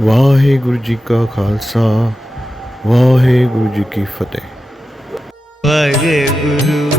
ਵਾਹਿਗੁਰੂ ਜੀ ਕਾ ਖਾਲਸਾ ਵਾਹਿਗੁਰੂ ਜੀ ਕੀ ਫਤਿਹ। ਵਾਹਿਗੁਰੂ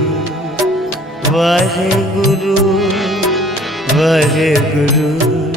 ਵਾਹਿਗੁਰੂ ਵਾਹਿਗੁਰੂ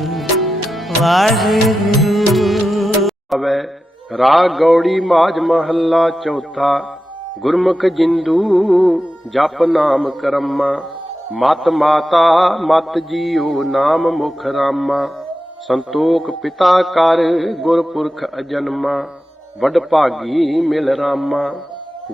ਵਾਹਿਗੁਰੂ। ਆਵੇ ਰਾਗ ਗੌੜੀ ਮਾਜ ਮਹੱਲਾ ਚੌਥਾ ਗੁਰਮੁਖ ਜਿੰਦੂ ਜਪ ਨਾਮ ਕਰਮਾ ਮਤ ਮਾਤਾ ਮਤ ਜੀਓ ਨਾਮ ਮੁਖ ਰਾਮਾ। ਸੰਤੋਖ ਪਿਤਾ ਕਰ ਗੁਰਪੁਰਖ ਅਜਨਮਾ, ਵਡ ਭਾਗੀ ਮਿਲ ਰਾਮਾ।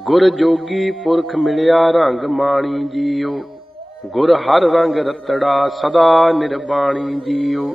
ਗੁਰ ਜੋਗੀ ਪੁਰਖ ਮਿਲਿਆ ਰੰਗ ਮਾਣੀ ਜੀਓ ਗੁਰ ਹਰ ਰੰਗ ਰਤੜਾ ਸਦਾ ਨਿਰਬਾਣੀ ਜੀਓ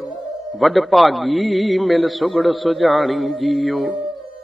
ਵੱਡ ਭਾਗੀ ਮਿਲ ਸੁਗੜ ਸੁਜਾਣੀ ਜੀਓ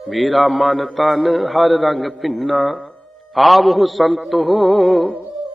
ਮੇਰਾ ਮਨ ਤਨ ਹਰ ਰੰਗ ਭਿੰਨਾ, ਆਵਹੁ ਸੰਤੋ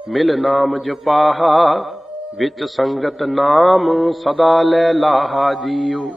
ਮਿਲ ਨਾਮ ਜਪਾਹਾ। ਵਿੱਚ ਸੰਗਤ ਨਾਮ ਸਦਾ ਲੈ ਲਾਹਾ ਜੀਓ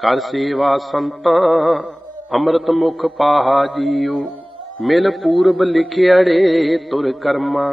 ਕਰ ਸੇਵਾ ਸੰਤਾਂ, ਅੰਮ੍ਰਿਤ ਮੁਖ ਪਾਹਾ ਜੀਓ ਮਿਲ ਪੂਰਬ ਲਿਖਿਆੜੇ ਤੁਰ ਕਰਮਾ।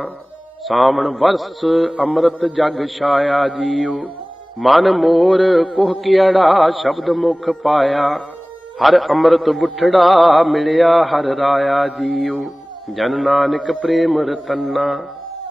ਸਾਵਣ ਵਰਸ ਅੰਮ੍ਰਿਤ ਜਗ ਛਾਇਆ ਜੀਓ ਮਨ ਮੋਰ ਕੁਹ ਕਿਹੜਾ ਸ਼ਬਦ ਮੁਖ ਪਾਇਆ। ਹਰ ਅੰਮ੍ਰਿਤ ਬੁੱਠੜਾ ਮਿਲਿਆ ਹਰ ਰਾਇਆ ਜੀਓ ਜਨ ਨਾਨਕ ਪ੍ਰੇਮ ਰਤਨਾ।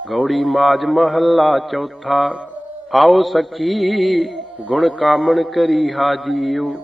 ਗੌੜੀ ਮਾਜ ਮਹੱਲਾ ਚੌਥਾ। ਆਓ ਸਖੀ ਗੁਣ ਕਾਮਣ ਕਰੀ ਹਾ ਜੀਓ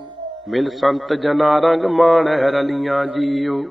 ਮਿਲ ਸੰਤ ਜਨਾ ਰੰਗ ਮਾਣਹਿ ਰਲੀਆਂ ਜੀਓ।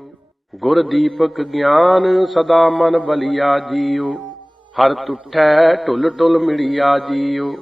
ਗੁਰ ਦੀਪਕ ਗਿਆਨ ਸਦਾ ਮਨ ਬਲਿਆ ਜੀਓ। ਹਰ ਤੁਠੈ ਢੁੱਲ ਢੁੱਲ ਮਿਲਿਆ ਜੀਓ।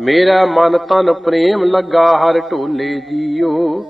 ਮੇਰਾ ਮਨ ਤਨ ਪ੍ਰੇਮ ਲੱਗਾ ਹਰ ਢੋਲੇ ਜੀਓ।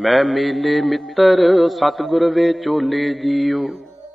ਮੈਂ ਮੇਲੇ ਮਿੱਤਰ ਸਤਿਗੁਰ ਵੇ ਚੋਲੇ ਜੀਓ।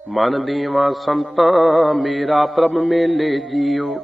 ਮਨ ਦੇਵਾ ਸੰਤਾਂ, ਮੇਰਾ ਪ੍ਰਭ ਮੇਲੇ ਜੀਓ।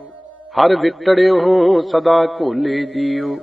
ਹਰ ਵਿਟੜਿਓ ਸਦਾ ਘੋਲੇ ਜੀਓ।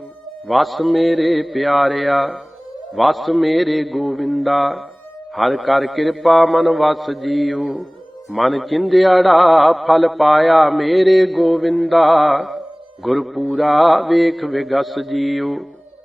ਵਸ ਮੇਰੇ ਪਿਆਰਿਆ, ਵਸ ਮੇਰੇ ਗੋਵਿੰਦਾ। ਹਰ ਕਰ ਕਿਰਪਾ ਮਨ ਵਸ ਜੀਓ। ਮਨ ਚਿੰਦਿਆੜਾ ਫਲ ਪਾਇਆ ਮੇਰੇ ਗੋਵਿੰਦਾ। ਗੁਰਪੂਰਾ ਵੇਖ ਵਿਗਸ ਜੀਓ।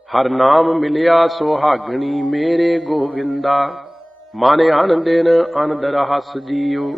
ਹਰ ਨਾਮ ਮਿਲਿਆ ਸੁਹਾਗਣੀ ਮੇਰੇ ਗੋਵਿੰਦਾ। ਮਨ ਅਨ ਦਿਨ ਅਨੰਦ ਰਹਸ ਜੀਓ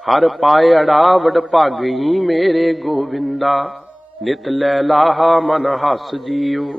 ਹਰ ਪਾਏ ਅੜਾ ਵਡ ਭਾਗਈ ਮੇਰੇ ਗੋਵਿੰਦਾ। ਨਿਤ ਲੈ ਲਾਹਾ ਮਨ ਹਸ ਜੀਓ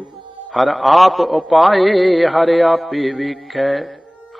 ਹਰ ਆਪ ਉਪਾਏ, ਹਰ ਆਪੇ ਵੇਖੈ।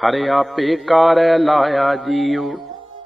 ਹਰ ਆਪੇ ਕਾਰੈ ਲਾਇਆ ਜੀਓ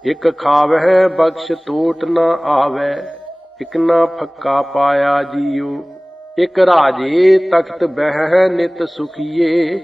ਇਕ ਖਾਵਹਿ ਬਖਸ਼ ਟੋਟ ਨਾ ਆਵੈ। ਇਕ ਨਾ ਫੱਕਾ ਪਾਇਆ ਜੀਓ ਇਕ ਰਾਜੇ ਤਖਤ ਬਹਿ ਨਿਤ ਸੁਖੀਏ।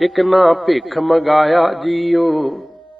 ਇਕ ਨਾ ਭਿਖ ਮਗਾਇਆ ਜੀਓ,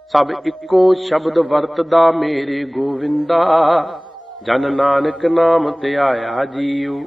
ਸਭ ਇੱਕੋ ਸ਼ਬਦ ਵਰਤਦਾ ਮੇਰੇ ਗੋਵਿੰਦਾ। ਜਨ ਨਾਨਕ ਨਾਮ ਧਿਆਇਆ ਜੀਓ,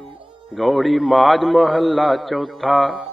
ਗੌੜੀ ਮਾਜ ਮਹੱਲਾ ਚੌਥਾ।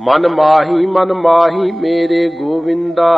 ਮਨ ਮਾਹੀ ਮਨ ਮਾਹੀ ਮੇਰੇ ਗੋਵਿੰਦਾ।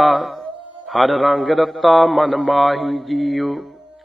ਹਰ ਰੰਗ ਰਤਾ ਮਨ ਮਾਹੀ ਜੀਓ,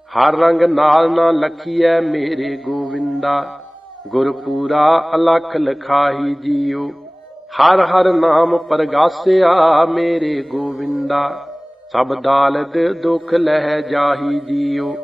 ਹਰ ਰੰਗ ਨਾਲ ਨਾ ਲਖੀਐ ਮੇਰੇ ਗੋਵਿੰਦਾ। ਗੁਰਪੂਰਾ ਅਲਖ ਲਖਾਹੀ ਜੀਓ ਹਰ ਹਰ ਨਾਮ ਪਰਗਾਸਿਆ ਮੇਰੇ ਗੋਵਿੰਦਾ, ਸਭ ਦਾਲਦ ਦੁਖ ਲਹਿ ਜਾਹੀ ਜੀਓ।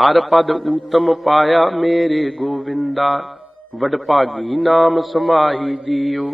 ਹਰ ਪਦ ਊਤਮ ਪਾਇਆ ਮੇਰੇ ਗੋਵਿੰਦਾ ਵਡ ਭਾਗੀ ਨਾਮ ਸਮਾਹੀ ਜੀਓ।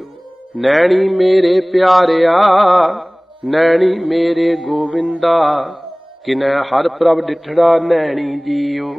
ਨੈਣੀ ਮੇਰੇ ਪਿਆਰਿਆ, ਨੈਣੀ ਮੇਰੇ ਗੋਵਿੰਦਾ, ਕਿਨੈ ਹਰ ਪ੍ਰਭ ਡਿਠੜਾ ਨੈਣੀ ਜੀਓ।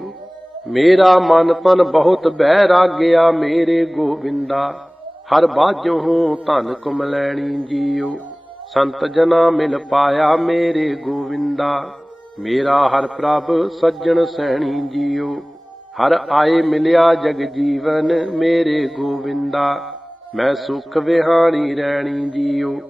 ਮੇਰਾ ਮਨ ਤਨ ਬਹੁਤ ਬਹਿ ਰਾਗਿਆ ਮੇਰੇ ਗੋਵਿੰਦਾ। ਹਰ ਬਾਝੋਂ ਧਨ ਕੁਮਲੈਣੀ ਜੀਓ। ਸੰਤ ਜਨਾ ਮਿਲ ਪਾਇਆ ਮੇਰੇ ਗੋਵਿੰਦਾ। ਮੇਰਾ ਹਰ ਪ੍ਰਭ ਸੱਜਣ ਸੈਣੀ ਜੀਓ। ਹਰ ਆਏ ਮਿਲਿਆ ਜਗ ਜੀਵਨ ਮੇਰੇ ਗੋਵਿੰਦਾ। ਮੈਂ ਸੁਖ ਵਿਹਾਣੀ ਰਹਿਣੀ ਜੀਓ।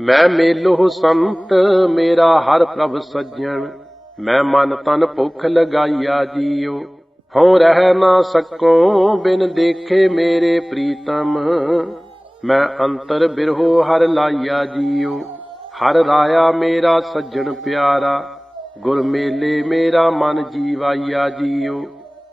ਮੈਂ ਮੇਲੋ ਸੰਤ, ਮੇਰਾ ਹਰ ਪ੍ਰਭ ਸੱਜਣ। ਮੈਂ ਮਨ ਤਨ ਭੁੱਖ ਲਗਾਈਆ ਜੀਓ। ਹਉ ਰਹਿ ਨਾ ਸਕੋ, ਬਿਨ ਦੇਖੇ ਮੇਰੇ ਪ੍ਰੀਤਮ। ਮੈਂ ਅੰਤਰ ਬਿਰਹੋ, ਹਰ ਲਾਇਆ ਜੀਓ। ਹਰ ਰਾਇਆ ਮੇਰਾ ਸੱਜਣ ਪਿਆਰਾ। ਗੁਰ ਮੇਲੇ ਮੇਰਾ ਮਨ ਜੀਵਾਈਆ ਜੀਓ।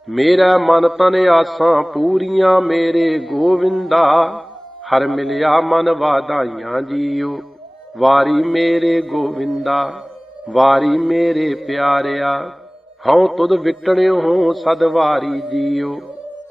ਮੇਰਾ ਮਨ ਤਨ ਆਸਾਂ ਪੂਰੀਆਂ, ਮੇਰੇ ਗੋਵਿੰਦਾ। ਹਰ ਮਿਲਿਆ ਮਨ ਵਾਧਾਈਆਂ ਜੀਓ। ਵਾਰੀ ਮੇਰੇ ਗੋਵਿੰਦਾ, ਵਾਰੀ ਮੇਰੇ ਪਿਆਰਿਆ। ਹਉ ਤੁਧ ਵਿਟਣਿਓ ਹੋ ਸਦਵਾਰੀ ਜੀਓ।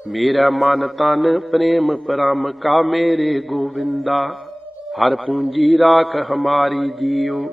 ਮੇਰਾ ਮਨ ਤਨ ਪ੍ਰੇਮ ਪਰਮ ਕਾ ਮੇਰੇ ਗੋਵਿੰਦਾ। ਹਰ ਪੂੰਜੀ ਰਾਖ ਹਮਾਰੀ ਜੀਓ।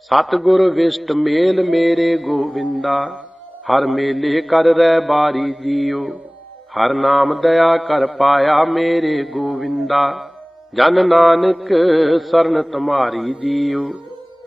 ਸਤਿਗੁਰ ਵਿਸ਼ਟ ਮੇਲ ਮੇਰੇ ਗੋਵਿੰਦਾ। ਹਰ ਮੇਲੇ ਕਰ ਰਹਿ ਬਾਰੀ ਜੀਓ। ਹਰ ਨਾਮ ਦਇਆ ਕਰ ਪਾਇਆ ਮੇਰੇ ਗੋਵਿੰਦਾ। ਜਨ ਨਾਨਕ ਸਰਨ ਤੁਮਾਰੀ ਜੀਓ।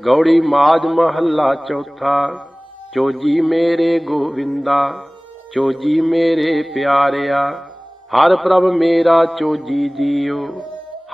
ਗੌੜੀ ਮਾਜ ਮਹੱਲਾ ਚੌਥਾ। ਚੋਜੀ ਮੇਰੇ ਗੋਵਿੰਦਾ, ਚੋਜੀ ਮੇਰੇ ਪਿਆਰਿਆ, ਹਰ ਪ੍ਰਭ ਮੇਰਾ ਚੋਜੀ ਜੀਓ।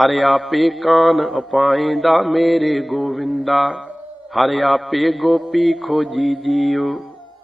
ਹਰਿ ਆਪੇ ਕਾਨ ਅਪਾਇਂਦਾ ਮੇਰੇ ਗੋਵਿੰਦਾ, ਹਰਿ ਆਪੇ ਗੋਪੀ ਖੋਜੀ ਜੀਓ।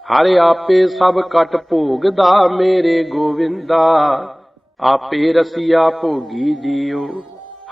ਹਰਿ ਆਪੇ ਸਭ ਕਟ ਭੋਗਦਾ ਮੇਰੇ ਗੋਵਿੰਦਾ, ਆਪੇ ਰਸੀਆ ਭੋਗੀ ਜੀਓ।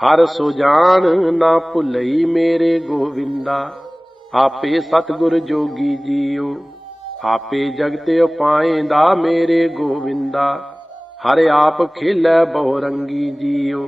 ਹਰ ਸੁਜਾਨ ਨਾ ਭੁਲਈ ਮੇਰੇ ਗੋਵਿੰਦਾ। ਆਪੇ ਸਤਿਗੁਰ ਜੋਗੀ ਜੀਉ, ਆਪੇ ਜਗਤ ਦਾ ਮੇਰੇ ਗੋਵਿੰਦਾ। ਹਰ ਆਪ ਖੇਲੇ ਬਹੁ ਰੰਗੀ ਜੀਉ,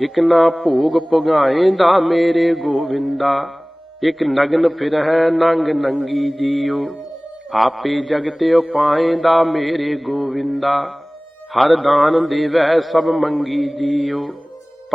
ਇਕ ਨਾ ਭੋਗ ਪੁਗਾਏਂਦਾ ਮੇਰੇ ਗੋਵਿੰਦਾ। ਇਕ ਨਗਨ ਫਿਰਹਿ ਨੰਗ ਨੰਗੀ ਜੀਉ, ਆਪੇ ਜਗਤ ਉਪਾਏਂਦਾ ਮੇਰੇ ਗੋਵਿੰਦਾ। ਹਰ ਦਾਨ ਦੇਵੈ ਸਭ ਮੰਗੀ ਜੀਉ,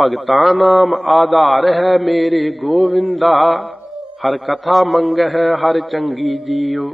ਭਗਤਾਂ ਨਾਮ ਆਧਾਰ ਹੈ ਮੇਰੇ ਗੋਵਿੰਦਾ। ਹਰ ਕਥਾ ਮੰਗਹਿ, ਹਰ ਚੰਗੀ ਜੀਉ।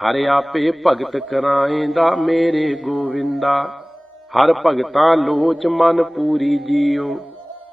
ਹਰ ਆਪੇ ਭਗਤ ਕਰਾਏਂਦਾ ਮੇਰੇ ਗੋਵਿੰਦਾ। ਹਰ ਭਗਤਾਂ ਲੋਚ ਮਨ ਪੂਰੀ ਜੀਉ।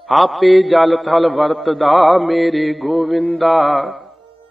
ਆਪੇ ਜਲ ਥਲ ਵਰਤਦਾ ਮੇਰੇ ਗੋਵਿੰਦਾ।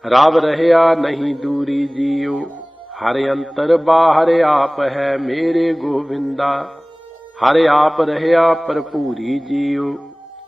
ਰਵ ਰਹਿਆ ਨਹੀਂ ਦੂਰੀ ਜੀਉ। ਹਰ ਅੰਤਰ ਬਾਹਰ ਆਪ ਹੈ ਮੇਰੇ ਗੋਵਿੰਦਾ। ਹਰ ਆਪ ਰਹਿਆ ਭਰਪੂਰੀ ਜੀਉ।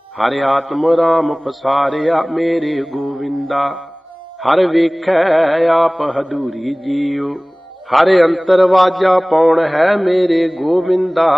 ਹਰ ਆਤਮ ਰਾਮ ਪਸਾਰਿਆ ਮੇਰੇ ਗੋਵਿੰਦਾ। ਹਰ ਵੇਖੈ ਆਪ ਹਦੂਰੀ ਜੀਉ। ਹਰ ਅੰਤਰ ਵਾਜਾ ਪਾਉਣ ਹੈ ਮੇਰੇ ਗੋਵਿੰਦਾ।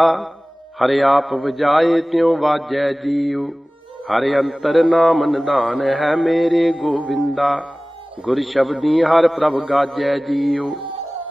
ਹਰ ਆਪ ਵਜਾਏ ਤਿਉ ਵਾਜੈ ਜੀਉ। ਹਰ ਅੰਤਰ ਨਾਮ ਨਿਧਾਨ ਹੈ ਮੇਰੇ ਗੋਵਿੰਦਾ। ਗੁਰ ਸ਼ਬਦੀ ਹਰ ਪ੍ਰਭ ਗਾਜੈ ਜੀਉ।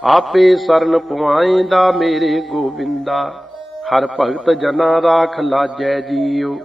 ਆਪੇ ਸਰਨ ਪੁਆਏਂਦਾ ਮੇਰੇ ਗੋਬਿੰਦਾ ਹਰ ਭਗਤ ਜਨਾ ਰਾਖ ਲਾਜੈ ਜੀਉ।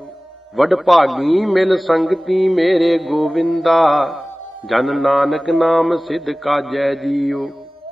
ਵਡ ਭਾਗੀ ਮਿਲ ਸੰਗਤੀ ਮੇਰੇ ਗੋਵਿੰਦਾ। ਜਨ ਨਾਨਕ ਨਾਮ ਸਿਧ ਕਾਜੈ ਜੀਉ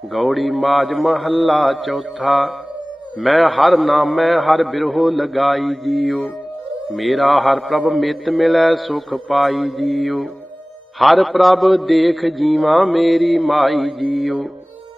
ਗੌੜੀ ਮਾਜ ਮਹੱਲਾ ਚੌਥਾ। ਮੈਂ ਹਰ ਨਾਮੈ ਹਰ ਬਿਰਹੋ ਲਗਾਈ ਜੀਉ ਮੇਰਾ ਹਰ ਪ੍ਰਭ ਮਿਤ ਮਿਲੈ ਸੁਖ ਪਾਈ ਜੀਉ ਹਰ ਪ੍ਰਭ ਦੇਖ ਜੀਵਾ ਮੇਰੀ ਮਾਈ ਜੀਉ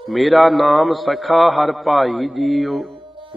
ਮੇਰਾ ਨਾਮ ਸਖਾ ਹਰ ਭਾਈ ਜੀਉ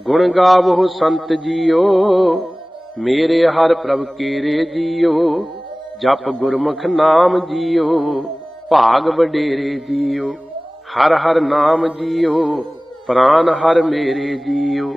ਗੁਣ ਗਾਵੋ ਸੰਤ ਜੀਓ। ਮੇਰੇ ਹਰ ਪ੍ਰਭ ਕੇਰੇ ਜੀਓ। ਜਪ ਗੁਰਮੁਖ ਨਾਮ ਜੀਓ, ਭਾਗ ਵਡੇਰੇ ਜੀਓ, ਹਰ ਹਰ ਨਾਮ ਜੀਓ, ਪ੍ਰਾਨ ਹਰ ਮੇਰੇ ਜੀਓ,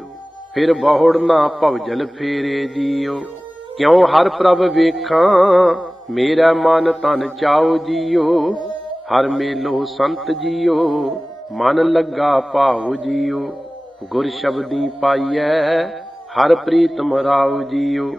ਫਿਰ ਬਹੁੜ ਨਾ ਭਵਜਲ ਫੇਰੇ ਜੀਓ। ਕਿਉ ਹਰ ਪ੍ਰਭ ਵੇਖਾਂ, ਮੇਰਾ ਮਨ ਤਨ ਚਾਉ ਜੀਓ, ਹਰ ਮੇਲੋ ਸੰਤ ਜੀਓ, ਮਨ ਲੱਗਾ ਭਾਉ ਜੀਓ। ਗੁਰ ਸ਼ਬਦੀ ਪਾਈਐ, ਹਰ ਪ੍ਰੀਤਮ ਰਾਉ ਜੀਓ।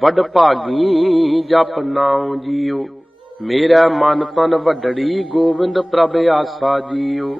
ਵੱਡ ਭਾਗੀ ਜਪ ਨਾਉ ਜੀਉ। ਮੇਰਾ ਮਨ ਤਨ ਵੱਡੜੀ ਗੋਬਿੰਦ ਪ੍ਰਭ ਆਸਾ ਜੀਉ।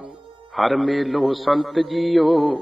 ਹਰ ਮੇਲੋ ਸੰਤ ਜੀਉ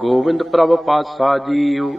ਗੋਬਿੰਦ ਪ੍ਰਭ ਪਾਸਾ ਜੀਉ।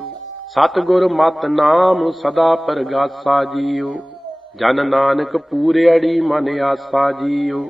ਸਤਿਗੁਰ ਮਤ ਨਾਮ ਸਦਾ ਪਰਗਾਸਾ ਜੀਉ। ਜਨ ਨਾਨਕ ਪੂਰੇ ਅੜੀ ਮਨ ਆਸਾ ਜੀਉ।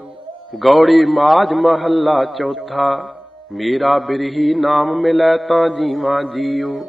ਗੌੜੀ ਮਾਜ ਮਹੱਲਾ ਚੌਥਾ, ਮੇਰਾ ਬਿਰਹੀ ਨਾਮ ਮਿਲੈ ਤਾਂ ਜੀਵਾਂ ਜੀਉ।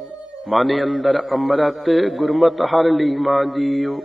ਮਨ ਅੰਦਰ ਅੰਮ੍ਰਿਤ ਗੁਰਮਤ ਹਰ ਲੀਵਾਂ ਜੀਉ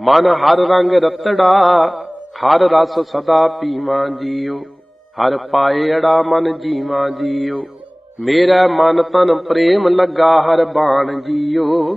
ਮਨ ਹਰ ਰੰਗ ਰਤੜਾ, ਹਰ ਰਸ ਸਦਾ ਪੀਵਾਂ ਜੀਉ ਹਰ ਪਾਏ ਅੜਾ ਮਨ ਜੀਵਾਂ ਜੀਉ ਮੇਰਾ ਮਨ ਤਨ ਪ੍ਰੇਮ ਲੱਗਾ ਹਰ ਬਾਣ ਜੀਉ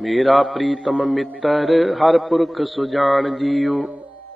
ਮੇਰਾ ਪ੍ਰੀਤਮ ਮਿੱਤਰ ਹਰ ਪੁਰਖ ਸੁਜਾਨ ਜੀਉ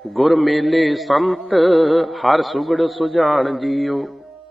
ਗੁਰ ਮੇਲੇ ਸੰਤ ਹਰ ਸੁਗੜ ਸੁਜਾਨ ਜੀਉ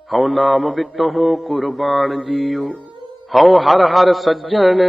ਹਉ ਨਾਮ ਵਿਟਹੁ ਕੁਰਬਾਨ ਜੀਉ ਹਉ ਹਰ ਹਰ ਸੱਜਣ,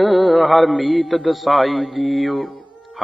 ਹਰ ਮੀਤ ਦਸਾਈ ਜੀਉ।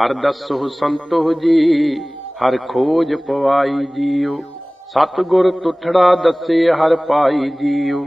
ਹਰ ਦਸਹੁ ਸੰਤੋ ਜੀ, ਹਰ ਖੋਜ ਪਵਾਈ ਜੀਉ। ਸਤਿਗੁਰ ਤੁਠੜਾ ਦੱਸੇ ਹਰ ਪਾਈ ਜੀਉ।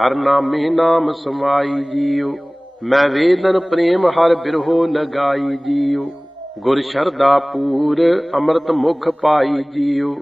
ਹਰ ਨਾਮੇ ਨਾਮ ਸਮਾਈ ਜੀਉ। ਮੈਂ ਵੇਦਨ ਪ੍ਰੇਮ ਹਰ ਬਿਰਹੋ ਲਗਾਈ ਜੀਉ। ਗੁਰ ਸ਼ਰਦਾ ਪੂਰ ਅੰਮ੍ਰਿਤ ਮੁਖ ਪਾਈ ਜੀਉ।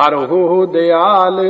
ਹਰ ਹੋ ਦਿਆਲ,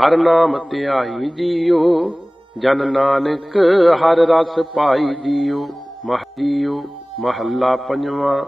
ਹਰ ਨਾਮ ਧਿਆਈ ਜੀਉ। ਜਨ ਨਾਨਕ ਹਰ ਰਸ ਪਾਈ ਜੀਉ, ਮਹ ਜੀਉ, ਮਹੱਲਾ ਪੰਜਵਾਂ।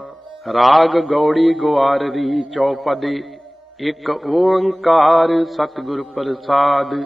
ਰਾਗ ਗੌੜੀ ਗਵਾਰਰੀ ਚੌਪਦੇ, ਇੱਕ ਓੰਕਾਰ ਸਤਿਗੁਰ ਪ੍ਰਸਾਦ।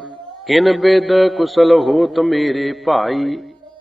ਕਿਨ ਬਿਦ ਕੁਸਲ ਹੋਤ ਮੇਰੇ ਭਾਈ,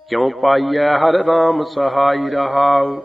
ਕਿਉ ਪਾਈਐ ਹਰ ਨਾਮ ਸਹਾਈ ਰਹਾਉ।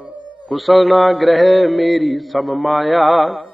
ਕੁਸਲ ਨਾ ਗ੍ਰਹਿ ਮੇਰੀ ਸਭ ਮਾਇਆ,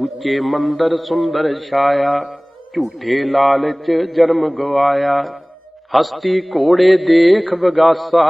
ਉੱਚੇ ਮੰਦਰ ਸੁੰਦਰ ਛਾਇਆ, ਝੂਠੇ ਲਾਲਚ ਜਨਮ ਗਵਾਇਆ। ਹਸਤੀ ਕੋੜੇ ਦੇਖ ਬਗਾਸਾ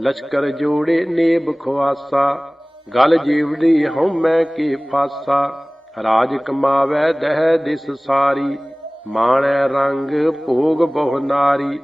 ਲਸ਼ਕਰ ਜੋੜੇ ਨੇਬ ਖਵਾਸਾ ਗਲ ਜੀਵੜੀ ਹਉਮੈ ਕੇ ਫਾਸਾ। ਰਾਜ ਕਮਾਵੈ ਦਹਿ ਦਿਸ ਸਾਰੀ, ਮਾਣੈ ਰੰਗ ਭੋਗ ਬਹੁ ਨਾਰੀ।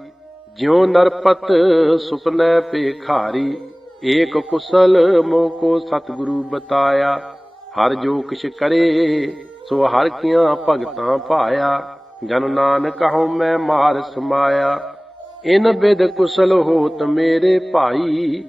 ਜਿਉ ਨਰਪਤ ਸੁਪਨੈ ਪੇਖਾਰੀ ਏਕ ਕੁਸਲ ਮੋਕੋ ਸਤਿਗੁਰੂ ਬਤਾਇਆ। ਹਰ ਜੋ ਕਿਛ ਕਰੇ, ਸੋ ਹਰ ਕੀਆਂ ਭਗਤਾਂ ਭਾਇਆ। ਜਨ ਨਾਨਕ ਹਉ ਮੈਂ ਮਾਰ ਸਮਾਇਆ। ਇਨ ਬਿਦ ਕੁਸਲ ਹੋਤ ਮੇਰੇ ਭਾਈ,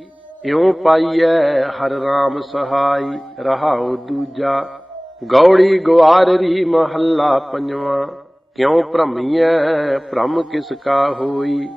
ਇਉ ਪਾਈਐ ਹਰ ਰਾਮ ਸਹਾਈ, ਰਹਾਉ ਦੂਜਾ। ਗੌੜੀ ਗਵਾਰਰੀ ਮਹੱਲਾ ਪੰਜਵਾ, ਕਿਉ ਭ੍ਰਮੀਐ, ਭ੍ਰਮ ਕਿਸ ਕਾ ਹੋਈ?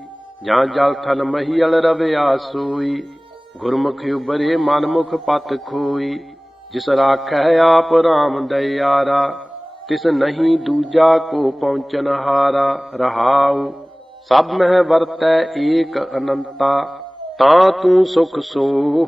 ਜਾਂ ਜਲ ਥਲ ਮਹੀਲ ਰਵਿਆ ਸੋਈ ਗੁਰਮੁਖ ਉਬਰੇ ਮਨਮੁਖ ਪਤ ਖੋਈ। ਜਿਸ ਰਾਖੈ ਆਪ ਰਾਮ ਦਇਆਰਾ, ਤਿਸ ਨਹੀਂ ਦੂਜਾ ਕੋ ਪਹੁੰਚਨ ਹਾਰਾ, ਰਹਾਉ ਸਭ ਮਹਿ ਵਰਤੈ ਏਕ ਅਨੰਤਾ, ਤਾਂ ਤੂੰ ਸੁਖ ਸੋ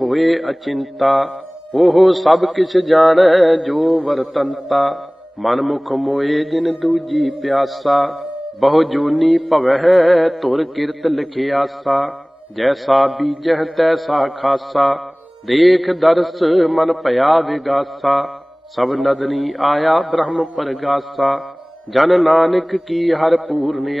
ਹੋਏ ਅਚਿੰਤਾ। ਉਹ ਸਭ ਕਿਛ ਜਾਣੈ ਜੋ ਵਰਤੰਤਾ ਮਨ ਮੁਖ ਮੋਏ ਜਿਨ ਦੂਜੀ ਪਿਆਸਾ। ਬਹੁ ਜੋਨੀ ਭਵਹਿ ਤੁਰ ਕਿਰਤ ਲਿਖਿਆਸਾ, ਜੈਸਾ ਬੀਜਹਿ ਤੈਸਾ ਖਾਸਾ। ਦੇਖ ਦਰਸ ਮਨ ਭਇਆ ਵਿਗਾਸਾ, ਸਭ ਨਦਨੀ ਆਇਆ ਬ੍ਰਹਮ ਪਰਗਾਸਾ। ਜਨ ਨਾਨਕ ਕੀ ਹਰ ਪੂਰਨ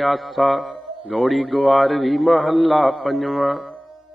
ਆਸਾ। ਗੌੜੀ ਗਵਾਰੀ ਮਹੱਲਾ ਪੰਜਵਾ।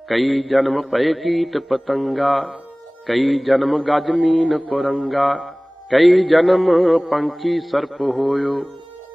ਕਈ ਜਨਮ ਪਏ ਕੀਟ ਪਤੰਗਾ, ਕਈ ਜਨਮ ਗਜਮੀਨ ਕੁਰੰਗਾ। ਕਈ ਜਨਮ ਪੰਖੀ ਸਰਪ ਹੋਇਓ,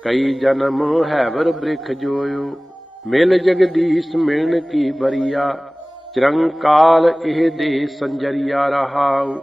ਕਈ ਜਨਮ ਹੈਵਰ ਬ੍ਰਿਖ ਜੋਇਓ। ਮਿਲ ਜਗਦੀਸ਼ ਮਿਲਣ ਕੀ ਬਰੀਆ, ਚਿਰੰਕਾਲ ਇਹ ਦੇ ਸੰਜਰੀਆ ਰਹਾਉ।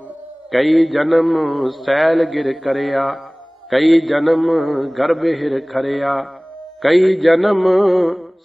ਕਈ ਜਨਮ ਸੈਲ ਗਿਰ ਕਰਿਆ, ਕਈ ਜਨਮ ਗਰਭ ਹਿਰ ਖਰਿਆ। ਕਈ ਜਨਮ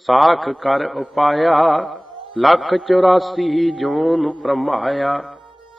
ਸਾਖ ਕਰ ਉਪਾਇਆ, ਲੱਖ 84 ਜੋਨ ਪ੍ਰਮਾਇਆ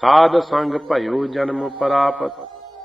ਸਾਧ ਸੰਗ ਭਇਓ ਜਨਮ ਪ੍ਰਾਪਤ,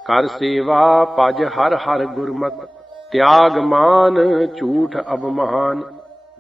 ਕਰ ਸੇਵਾ ਭਜ ਹਰ ਹਰ ਗੁਰਮਤ। ਤਿਆਗ ਮਾਨ, ਝੂਠ ਅਬਮਾਨ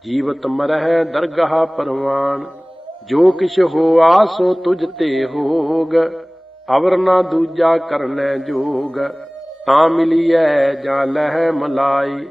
ਜੀਵਤ ਮਰਹਿ ਦਰਗਾਹ ਪਰਵਾਨ। ਜੋ ਕਿਛ ਹੋਆ ਸੋ ਤੁਝ ਤੇ ਹੋਗ, ਅਵਰ ਨਾ ਦੂਜਾ ਕਰਨੈ ਜੋਗ। ਤਾਂ ਮਿਲੀਐ ਜਾਂ ਲਹਿ ਮਲਾਈ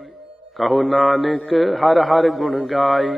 ਕਹੋ ਨਾਨਕ ਹਰ ਹਰ ਗੁਣ ਗਾਈ,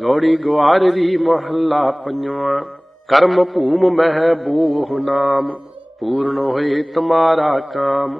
ਗੌੜੀ ਗਵਾਰੀ ਮਹੱਲਾ ਪੰਜਵਾ। ਕਰਮ ਭੂਮ ਮਹਿ ਬੋਹ ਨਾਮ, ਪੂਰਨ ਹੋਏ ਤੁਮਾਰਾ ਕਾਮ।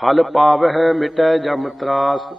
ਫਲ ਪਾਵਹਿ ਮਿਟੈ ਜਮ ਤਰਾਸ,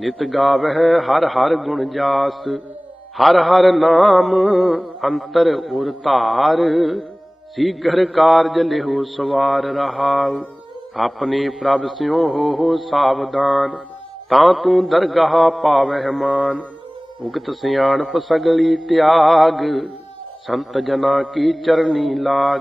ਨਿਤ ਗਾਵਹਿ ਹਰ ਹਰ ਗੁਣ ਜਾਸ। ਹਰ ਹਰ ਨਾਮ ਅੰਤਰ ਉਰ ਧਾਰ, ਸੀਘਰ ਕਾਰਜ ਲਿਹੋ ਸਵਾਰ ਰਹਾਉ। ਆਪਣੇ ਪ੍ਰਭ ਸਿਉ ਹੋ ਹੋ ਸਾਵਧਾਨ। ਤਾਂ ਤੂੰ ਦਰਗਾਹ ਪਾਵਹਿ ਮਾਨ ਉਗਤ ਸਿਆਣਪ ਸਗਲੀ ਤਿਆਗ। ਸੰਤ ਜਨਾ ਕੀ ਚਰਨੀ ਲਾਗ,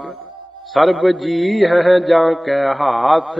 ਸਰਬ ਜੀ ਹੈ ਜਾਂ ਕੈ ਹਾਥ।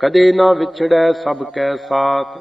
ਕਦੇ ਨਾ ਵਿਛੜੈ ਸਭ ਕੈ ਸਾਥ,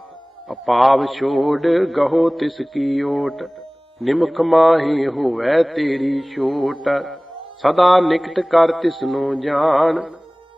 ਅਪਾਵ ਛੋੜ ਗਹੋ ਤਿਸ ਕੀ ਓਟ। ਨਿਮਖ ਮਾਹੀ ਹੋਵੈ ਤੇਰੀ ਛੋਟ, ਸਦਾ ਨਿਕਟ ਕਰ ਤਿਸ ਨੂੰ ਜਾਣ।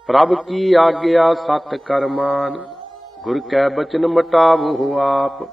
ਪ੍ਰਭ ਕੀ ਆਗਿਆ ਸਤ ਕਰਮਾਨ ਗੁਰ ਕੈ ਬਚਨ ਮਟਾਵੋ ਆਪ,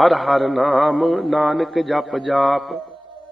ਹਰ ਹਰ ਨਾਮ ਨਾਨਕ ਜਪ ਜਾਪ,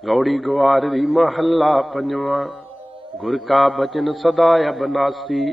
ਗੌੜੀ ਗਵਾਰੀ ਮਹੱਲਾ ਪੰਜਵਾ, ਗੁਰ ਕਾ ਬਚਨ ਸਦਾ ਅਬਨਾਸੀ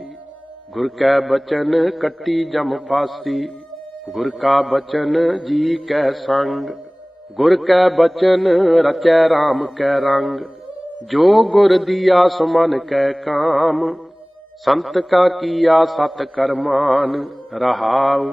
ਗੁਰ ਕੈ ਬਚਨ ਕੱਟੀ ਜਮ ਫਾਸੀ, ਗੁਰ ਕਾ ਬਚਨ ਜੀ ਕੈ ਸੰਗ, ਗੁਰ ਕੈ ਬਚਨ ਰਚੈ RAM ਕੈ ਰੰਗ, ਜੋ ਗੁਰ ਦੀਆ ਸੁਮਨ ਕੈ ਕਾਮ ਸੰਤ ਕਾ ਕੀਆ ਸਤ ਕਰਮਾਨ ਰਹਾਉ,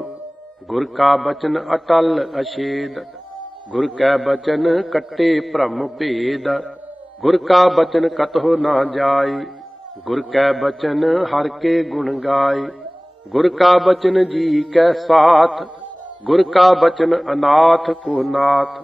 ਗੁਰ ਕਾ ਬਚਨ ਅਟਲ ਅਛੇਦ, ਗੁਰ ਕੈ ਬਚਨ ਕੱਟੇ ਭ੍ਰਮ ਭੇਦ, ਗੁਰ ਕਾ ਬਚਨ ਕਤਹੁ ਨਾ ਜਾਈ ਗੁਰ ਕੈ ਬਚਨ ਹਰ ਕੇ ਗੁਣ ਗਾਏ, ਗੁਰ ਕਾ ਬਚਨ ਜੀ ਕੈ ਸਾਥ, ਗੁਰ ਕਾ ਬਚਨ ਅਨਾਥ ਕੋ ਨਾਥ,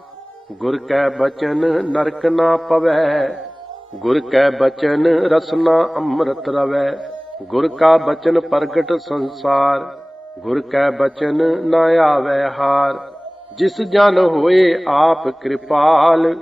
ਗੁਰ ਕੈ ਬਚਨ ਨਰਕ ਨਾ ਪਵੈ, ਗੁਰ ਕੈ ਬਚਨ ਰਸਨਾ ਅੰਮ੍ਰਿਤ ਰਵੈ। ਗੁਰ ਕਾ ਬਚਨ ਪ੍ਰਗਟ ਸੰਸਾਰ, ਗੁਰ ਕੈ ਬਚਨ ਨਾ ਆਵੈ ਹਾਰ। ਜਿਸ ਜਨ ਹੋਏ ਆਪ ਕਿਰਪਾਲ,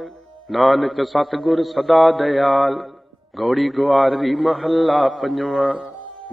ਨਾਨਕ ਸਤਿਗੁਰ ਸਦਾ ਦਇਆਲ। ਗੌੜੀ ਗਵਾਰੀ ਮਹੱਲਾ ਪੰਜਵਾ,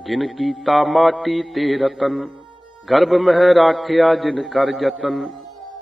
ਜਿਨ ਕੀਤਾ ਮਾਟੀ ਤੇ ਰਤਨ, ਗਰਭ ਮਹਿ ਰਾਖਿਆ ਜਿਨ ਕਰ ਜਤਨ।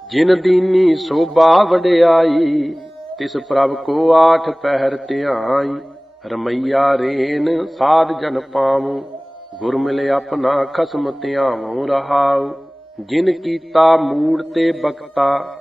ਜਿਨ ਦੀਨੀ ਸੋਭਾ ਵਡਿਆਈ, ਤਿਸ ਪ੍ਰਭ ਕੋ ਆਠ ਪਹਿਰ ਧਿਆਈ। ਰਮਈਆ ਰੇਨ ਸਾਧ ਜਨ ਪਾਵੋ ਗੁਰ ਮਿਲੇ ਆਪਣਾ ਖਸਮ ਧਿਆਵੋ ਰਹਾਉ। ਜਿਨ ਕੀਤਾ ਮੂੜ ਤੇ ਬਖਤਾ,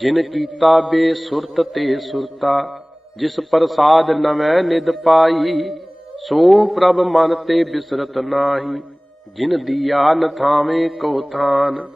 ਜਿਨ ਕੀਤਾ ਬੇਸੁਰਤ ਤੇ ਸੁਰਤਾ, ਜਿਸ ਪ੍ਰਸਾਦ ਨਵੈ ਨਿਦ ਪਾਈ, ਸੋ ਪ੍ਰਭ ਮਨ ਤੇ ਬਿਸਰਤ ਨਾਹੀ। ਜਿਨ ਦੀਆ ਨ ਥਾਵੇਂ ਕੋ ਥਾਨ,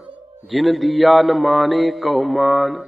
ਜਿਨ ਦੀਆ ਨ ਮਾਨੇ ਕੋ ਮਾਨ।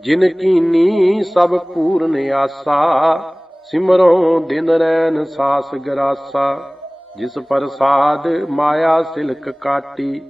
ਜਿਨ ਕੀਨੀ ਸਭ ਪੂਰਨ ਆਸਾ ਸਿਮਰੋ ਦਿਨ ਰੈਨ ਸਾਸ ਗਰਾਸਾ, ਜਿਸ ਪ੍ਰਸਾਦ ਮਾਇਆ ਸਿਲਕ ਕਾਟੀ।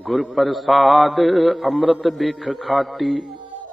ਗੁਰ ਪ੍ਰਸਾਦ ਅੰਮ੍ਰਿਤ ਬਿਖ ਖਾਟੀ।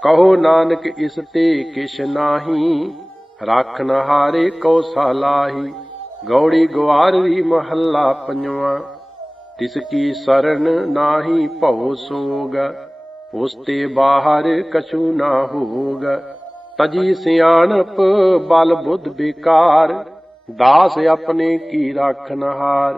ਕਹੋ ਨਾਨਕ ਇਸ ਤੇ ਕਿਛ ਨਾਹੀ ਰਾਖਨ ਹਾਰੇ ਕੋ ਸਾਲਾਹੀ ਗੌੜੀ ਗਵਾਰੀ ਮਹੱਲਾ ਪੰਜਵਾ, ਤਿਸ ਕੀ ਸਰਣ ਨਾਹੀ ਭਉ ਸੋਗ, ਉਸ ਤੇ ਬਾਹਰ ਕਛੂ ਨਾ ਹੋਗ। ਤਜੀ ਸਿਆਣਪ ਬਲ ਬੁੱਧ ਵਿਕਾਰ ਦਾਸ ਆਪਣੇ ਕੀ ਰਾਖਨ ਹਾਰ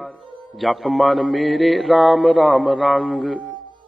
ਜਪ ਮਨ ਮੇਰੇ RAM RAM ਰੰਗ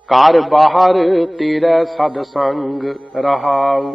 ਕਰ ਬਾਹਰ ਤੇਰਾ ਸਦ ਸੰਗ ਰਹਾਉ।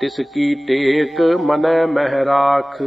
ਤਿਸ ਕੀ ਟੇਕ ਮਨੈ ਮਹਿ ਰਾਖ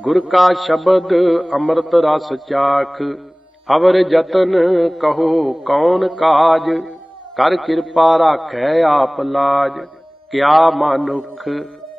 ਗੁਰ ਕਾ ਸ਼ਬਦ ਅੰਮ੍ਰਿਤ ਰਸ ਚਾਖ। ਅਵਰ ਜਤਨ ਕਹੋ ਕੌਣ ਕਾਜ, ਕਰ ਕਿਰਪਾ ਰਾਖੈ ਆਪ ਲਾਜ, ਕਿਆ ਮਨੁਖ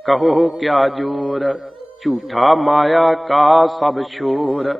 ਕਹੋ ਕਿਆ ਜੋਰ? ਝੂਠਾ ਮਾਇਆ ਕਾ ਸਭ ਸ਼ੋਰ?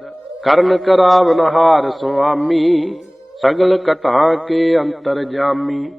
ਕਰਨ ਕਰਾਵਨ ਹਾਰ ਸੁਆਮੀ, ਸਗਲ ਕਟਾ ਕੇ ਅੰਤਰ ਜਾਮੀ।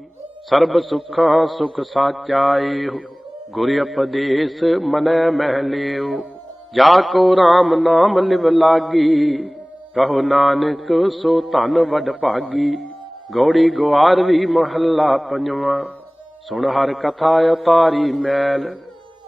ਸਰਬ ਸੁਖਾਂ ਸੁਖ ਸਾਚਾਏ ਗੁਰ ਉਪਦੇਸ਼ ਮਨੈ ਮਹਿ ਲਿਓ ਜਾ ਕੋ RAM ਨਾਮ ਲਿਵ ਲਾਗੀ, ਕਹੋ ਨਾਨਕ ਸੋ ਧਨ ਵਡ ਭਾਗੀ। ਗੌੜੀ ਗਵਾਰਵੀ ਮਹੱਲਾ ਪੰਜਵਾ, ਸੁਣ ਹਰ ਕਥਾ ਉਤਾਰੀ ਮੈਲ।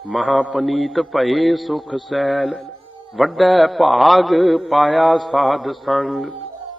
ਮਹਾ ਪਨੀਤ ਭਏ ਸੁਖ ਸੈਲ, ਵੱਡਾ ਭਾਗ ਪਾਇਆ ਸਾਧ ਸੰਗ,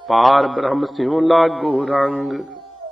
ਪਾਰ ਬ੍ਰਹਮ ਸਿਉ ਲਾਗੋ ਰੰਗ।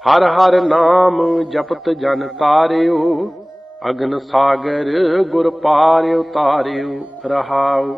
ਹਰ ਹਰ ਨਾਮ ਜਪਤ ਜਨ ਤਾਰਿਓ, ਅਗਨ ਸਾਗਰ ਗੁਰ ਪਾਰਿਓ ਤਾਰਿਓ ਰਹਾਉ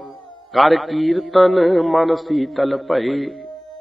ਕਰ ਕੀਰਤਨ ਮਨ ਸੀਤਲ ਭਏ,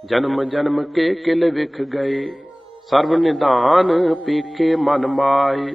ਜਨਮ ਜਨਮ ਕੇ ਕਿਲ ਵਿਖ ਗਏ। ਸਰਬ ਨਿਧਾਨ ਪੇਖੇ ਮਨ ਮਾਏ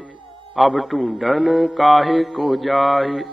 ਅਬ ਢੂੰਡਨ ਕਾਹੇ ਕੋ ਜਾਏ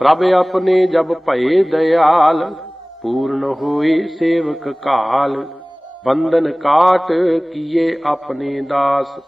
ਪ੍ਰਭ ਆਪਣੇ ਜਬ ਭਏ ਦਇਆਲ, ਪੂਰਨ ਹੋਈ ਸੇਵਕ ਕਾਲ। ਬੰਧਨ ਕਾਟ ਕੀਏ ਆਪਣੇ ਦਾਸ,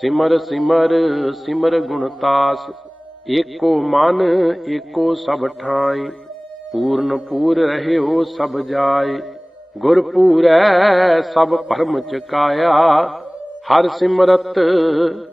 ਸਿਮਰ ਸਿਮਰ ਸਿਮਰ ਗੁਣਤਾਸ ਏਕੋ ਮਨ, ਏਕੋ ਸਭ ਠਾਈ ਪੂਰਨ ਪੂਰ ਰਹਿਓ ਸਭ ਜਾਏ। ਗੁਰ ਪੂਰੈ ਸਭ ਭਰਮ ਚਕਾਇਆ ਹਰ ਸਿਮਰਤ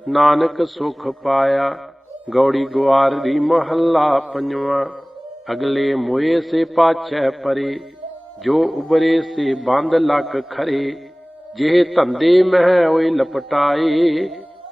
ਨਾਨਕ ਸੁਖ ਪਾਇਆ। ਗੌੜੀ ਗਵਾਰ ਦੀ ਮਹੱਲਾ ਪੰਜਵਾ। ਅਗਲੇ ਮੋਏ ਸੇ ਪਾਛੈ ਪਰੇ। ਜੋ ਉਬਰੇ ਸੇ ਬੰਦ ਲੱਕ ਖਰੇ। ਜਿਹੇ ਧੰਦੇ ਮਹਿ ਓਏ ਲਪਟਾਏ।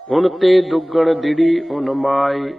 ਉਨ ਤੇ ਦੁੱਗਣ ਦਿੜੀ ਉਨ ਮਾਏ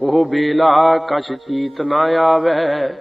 ਉਹ ਬੇਲਾ ਕਛ ਚੀਤ ਨਾ ਆਵੈ।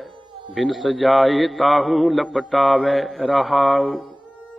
ਬਿਨ ਸਜਾਏ ਤਾਹੂ ਲਪਟਾਵੈ ਰਹਾਉ।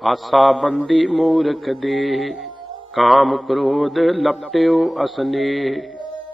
ਆਸਾ ਬੰਦੀ ਮੂਰਖ ਦੇ ਕਾਮ ਕ੍ਰੋਧ ਲਪਟਿਓ ਅਸਨੇ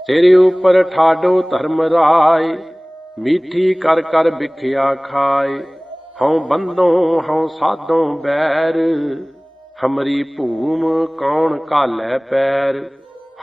ਤੇਰੇ ਉਪਰ ਠਾਡੋ ਧਰਮ ਰਾਏ, ਮੀਠੀ ਕਰ ਕਰ ਵਿਖਿਆ ਖਾਏ। ਹਉ ਬੰਦੋਂ ਹਉ ਸਾਧੋਂ ਬੈਰ, ਹਮਰੀ ਭੂਮ ਕੌਣ ਕਾਲੈ ਪੈਰ।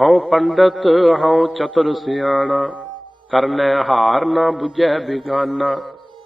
ਹਉ ਪੰਡਤ, ਹਉ ਚਤੁਰ ਸਿਆਣਾ, ਕਰਨੈ ਹਾਰ ਨਾ 부ਝੈ ਬਿਗਾਨਾ।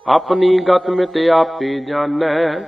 ਆਪਣੀ ਗਤ ਮਿਤ ਆਪੇ ਜਾਣੈ,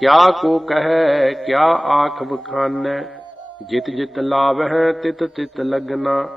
ਕਿਆ ਕੋ ਕਹੈ, ਕਿਆ ਆਖ ਬਖਾਨੈ ਜਿਤ ਜਿਤ ਲਾਵਹਿ, ਤਿਤ ਤਿਤ ਲਗਨਾ।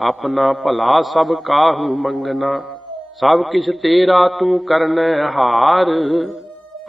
ਆਪਣਾ ਭਲਾ ਸਭ ਕਾਹੂ ਮੰਗਨਾ। ਸਭ ਕਿਛ ਤੇਰਾ ਤੂੰ ਕਰਨੈ ਹਾਰ।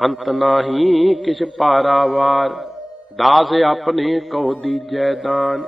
ਅੰਤ ਨਾਹੀ ਕਿਛ ਪਾਰਾਵਾਰ ਦਾਸ ਆਪਣੇ ਕਉ ਦੀਜੈ ਦਾਨ।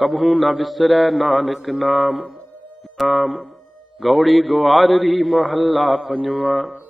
ਕਬਹੂ ਨ ਵਿਸਰੈ ਨਾਨਕ ਨਾਮ। ਨਾਮ। ਗੌੜੀ ਗਵਾਰੀ ਮਹੱਲਾ ਪੰਜਵਾ।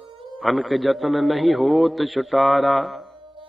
ਅਨਕ ਯਤਨ ਨਹੀਂ ਹੋਤ ਛੁਟਾਰਾ।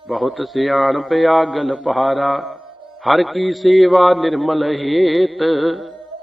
ਬਹੁਤ ਸਿਆਣ ਪਿਆਗਲ ਪਹਾਰਾ। ਹਰ ਕੀ ਸੇਵਾ ਨਿਰਮਲ ਹੇਤ,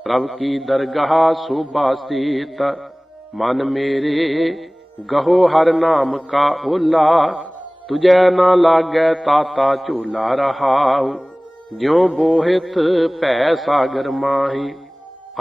ਪ੍ਰਭ ਕੀ ਦਰਗਾਹ ਸੋਭਾ ਸੀਤ। ਮਨ ਮੇਰੇ, ਗਹੋ ਹਰ ਨਾਮ ਕਾ ਓਲਾ, ਤੁਜੈ ਨਾ ਲਾਗੈ ਤਾਤਾ ਝੂਲਾ ਰਹਾਉ। ਜਿਉ ਬੋਹਿਤ ਭੈ ਸਾਗਰ ਮਾਹੀ,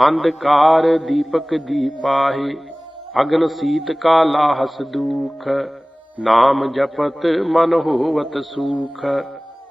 ਅੰਧਕਾਰ ਦੀਪਕ ਦੀਪਾਹੀ, ਅਗਨ ਸੀਤ ਕਾ ਲਾਹਸ ਦੂਖ। ਨਾਮ ਜਪਤ ਮਨ ਹੋਵਤ ਸੂਖ।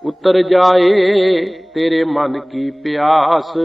ਉਤਰ ਜਾਏ ਤੇਰੇ ਮਨ ਕੀ ਪਿਆਸ,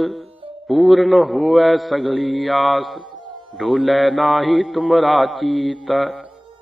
ਪੂਰਨ ਹੋਐ ਸਗਲੀ ਆਸ। ਢੋਲੇ ਨਾਹੀ ਤੁਮਰਾ ਚੀਤ,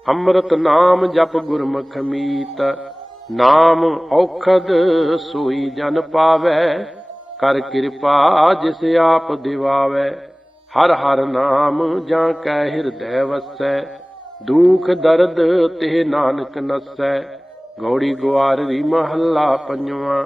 ਅੰਮ੍ਰਿਤ ਨਾਮ ਜਪ ਗੁਰਮੁਖ ਮੀਤ। ਨਾਮ ਔਖਦ ਸੋਈ ਜਨ ਪਾਵੈ, ਕਰ ਕਿਰਪਾ ਜਿਸ ਆਪ ਦਿਵਾਵੈ। ਹਰ ਹਰ ਨਾਮ ਜਾਂ ਕੈ ਹਿਰਦੈ ਵਸੈ, ਦੁਖ ਦਰਦ ਤੇ ਨਾਨਕ ਨਸੈ। ਗੌੜੀ ਗਵਾਰੀ ਮਹੱਲਾ ਪੰਜਵਾਂ।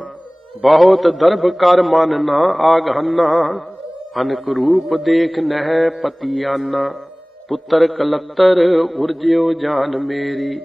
ਬਹੁਤ ਦਰਬ ਕਰ ਮਨ ਨਾ ਆਗਹਨਾ, ਅਨਕ ਰੂਪ ਦੇਖ ਨਹਿ ਪਤੀਆਨਾ। ਪੁੱਤਰ ਕਲੱਤਰ ਉਰਜਿਓ ਜਾਨ ਮੇਰੀ,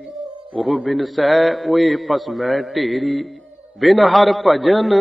ਉਹ ਬਿਨਸੈ ਓਏ ਪਸਮੈ ਢੇਰੀ। ਬਿਨ ਹਰ ਭਜਨ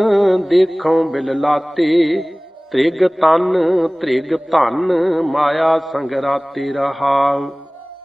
ਦੇਖੋਂ ਬਿਲ ਲਾਤੇ, ਤ੍ਰਿਗ ਤਨ ਤ੍ਰਿਗ ਧਨ ਮਾਇਆ ਸੰਗਰਾਤੇ ਰਹਾਉ।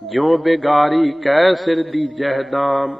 ਜਿਉ ਬੇਗਾਰੀ ਕਹਿ ਸਿਰ ਦੀ ਜਹਦਾਮ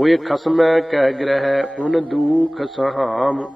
ਹੋਏ ਖਸਮੈ ਕਹਿ ਗ੍ਰਹਿ, ਉਨ ਦੂਖ ਸਹਾਮ।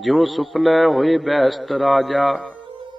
ਜਿਉ ਸੁਪਨੈ ਹੋਏ ਬੈਸਤ ਰਾਜਾ,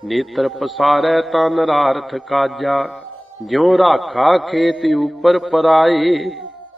ਨੇਤਰ ਪਸਾਰੈ ਤਾਂ ਨਰਾਰਥ ਕਾਜਾ। ਜਿਉ ਰਾਖਾ ਖੇਤ ਉਪਰ ਪਰਾਏ,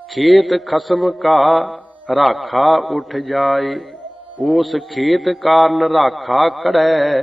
ਖੇਤ ਖਸਮ ਕਾ ਰਾਖਾ ਉਠ ਜਾਏ। ਉਸ ਖੇਤ ਕਾਰਨ ਰਾਖਾ ਕੜੈ,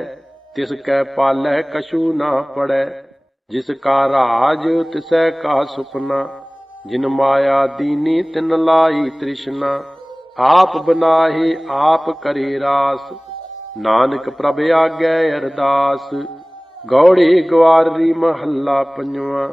ਤਿਸ ਕੈ ਪਾਲੈ ਕਛੂ ਨਾ ਪੜੈ। ਜਿਸ ਕਾ ਰਾਜ ਤਿਸੈ ਕਾ ਸੁਪਨਾ। ਜਿਨ ਮਾਇਆ ਦੀਨੀ ਤਿਨ ਲਾਈ ਤ੍ਰਿਸ਼ਨਾ, ਆਪ ਬਨਾਹੀ ਆਪ ਕਰੇ ਰਾਸ। ਨਾਨਕ ਪ੍ਰਭ ਆਗੈ ਅਰਦਾਸ, ਗੌੜੀ ਗਵਾਰੀ ਮਹੱਲਾ ਪੰਜਵਾਂ।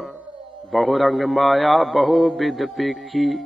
ਬਹੁ ਰੰਗ ਮਾਇਆ, ਬਹੁ ਬਿਦ ਪੇਖੀ,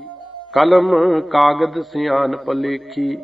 ਕਲਮ ਕਾਗਦ ਸਿਆਨ ਪਲੇਖੀ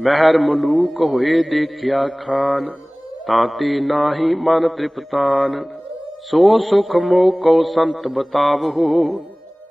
ਮਹਿਰ ਮਲੂਕ ਹੋਏ ਦੇਖਿਆ ਖਾਨ, ਤਾਂ ਤੇ ਨਾਹੀ ਮਨ ਤ੍ਰਿਪਤਾਨ। ਸੋ ਸੁਖ ਮੋਹ ਕੋ ਸੰਤ ਬਤਾਵਹੁ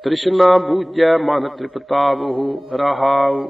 ਤ੍ਰਿਸ਼ਨਾ ਬੂਝੈ ਮਨ ਤ੍ਰਿਪਤਾਵਹੁ ਰਹਾਉ,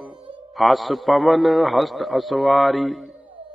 ਹਸ ਪਵਨ ਹਸਤ ਅਸਵਾਰੀ,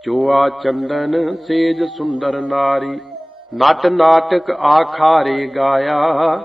ਚੋਆ ਚੰਦਨ ਸੇਜ ਸੁੰਦਰ ਨਾਰੀ, ਨਟ ਨਾਟਕ ਆਖਾਰੇ ਗਾਇਆ,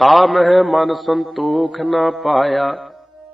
ਤਾ ਮਹਿ ਮਨ ਸੰਤੋਖ ਨਾ ਪਾਇਆ,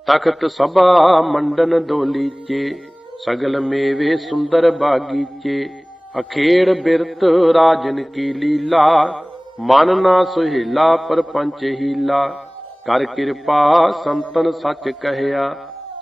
ਤਖਤ ਸਭਾ ਮੰਡਨ ਦੋਲੀਚੇ ਸਗਲ ਮੇਵੇ ਸੁੰਦਰ ਬਾਗੀਚੇ, ਅਖੇੜ ਬਿਰਤ ਰਾਜਨ ਕੀ ਲੀਲਾ, ਮਨ ਨਾ ਸੁਹੇਲਾ ਪਰਪੰਚ ਹੀਲਾ। ਕਰ ਕਿਰਪਾ ਸੰਤਨ ਸੱਚ ਕਹਿਆ,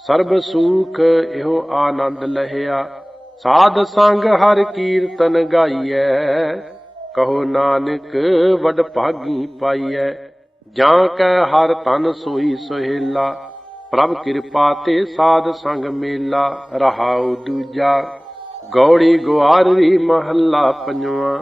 ਸਰਬ ਸੂਖ ਇਹੋ ਆਨੰਦ ਲਹਿਆ। ਸਾਧ ਸੰਗ ਹਰ ਕੀਰਤਨ ਗਾਈਐ, ਕਹੋ ਨਾਨਕ ਵਡ ਭਾਗੀ ਪਾਈਐ। ਜਾਂ ਕੈ ਹਰ ਤਨ ਸੋਈ ਸੁਹੇਲਾ, ਪ੍ਰਭ ਕਿਰਪਾ ਤੇ ਸਾਧ ਸੰਗ ਮੇਲਾ, ਰਹਾਉ ਦੂਜਾ। ਗੌੜੀ ਗੁਆਰੀ ਮਹੱਲਾ ਪੰਜਵਾਂ,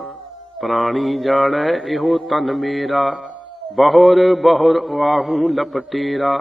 ਪ੍ਰਾਣੀ ਜਾਣੈ ਇਹੋ ਤਨ ਮੇਰਾ। ਬਹੁਰ ਬਹੁਰ ਵਾਹੂ ਲਪਟੇਰਾ,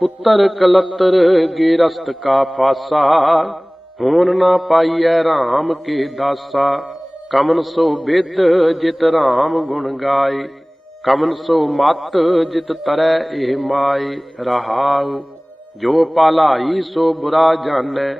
ਪੁੱਤਰ ਕਲਤਰ ਗੇਰਸਤ ਕਾ ਪਾਸਾ ਹੋਣ ਨਾ ਪਾਈਐ RAM ਕੇ ਦਾਸਾ, ਕਮਨ ਸੋ ਬਿਦ ਜਿਤ RAM ਗੁਣ ਗਾਏ, ਕਮਨ ਸੋ ਮਤ ਜਿਤ ਤਰੈ ਇਹ ਮਾਏ, ਰਹਾਉ, ਜੋ ਪਾਲਾਈ ਸੋ ਬੁਰਾ ਜਾਣੈ,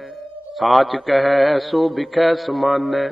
ਸਾਚ ਕਹੈ ਸੋ ਵਿਖੈ ਸਮਾਨੈ,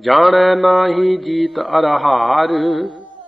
ਜਾਣੈ ਨਾਹੀ ਜੀਤ ਅਰਹਾਰ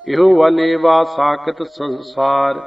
ਇਹੋ ਵਲੇਵਾ ਸਾਖਤ ਸੰਸਾਰ,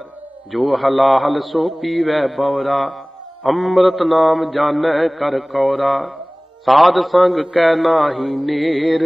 ਜੋ ਹਲਾਹਲ ਸੋ ਪੀਵੈ ਬਉਰਾ ਅੰਮ੍ਰਿਤ ਨਾਮ ਜਾਣੈ ਕਰ ਕੌਰਾ, ਸਾਧ ਸੰਗ ਕੈ ਨਾਹੀ ਨੇਰ,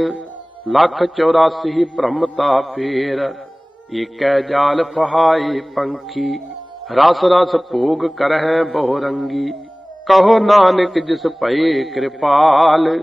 ਲੱਖ 84 ਭ੍ਰਮਤਾ ਫੇਰ, ਏਕੈ ਜਾਲ ਫਹਾਏ ਪੰਖੀ, ਰਸ ਰਸ ਭੋਗ ਕਰਹਿ ਬਹੁ ਰੰਗੀ ਕਹੋ ਨਾਨਕ ਜਿਸ ਭਏ ਕਿਰਪਾਲ,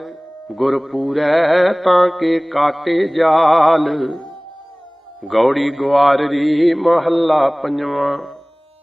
ਗੁਰ ਪੂਰੈ ਤਾਂ ਕੇ ਕਾਟੇ ਜਾਲ। ਗੌੜੀ ਗਵਾਰੀ ਮਹੱਲਾ ਪੰਜਵਾਂ।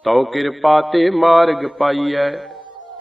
ਤਉ ਕਿਰਪਾ ਤੇ ਮਾਰਗ ਪਾਈਐ,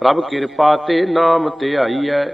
ਪ੍ਰਭ ਕਿਰਪਾ ਤੇ ਨਾਮ ਧਿਆਈਐ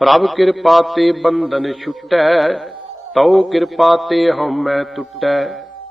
ਪ੍ਰਭ ਕਿਰਪਾ ਤੇ ਬੰਧਨ ਛੁਟੈ, ਤਉ ਕਿਰਪਾ ਤੇ ਹਉਮੈ ਟੁਟੈ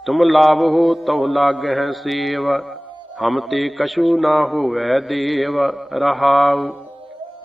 ਤੁਮ ਲਾਭੋ ਤਉ ਲਾਗਹਿ ਸੇਵ, ਹਮ ਤੇ ਕਛੂ ਨਾ ਹੋਵੈ ਦੇਵ ਰਹਾਉ।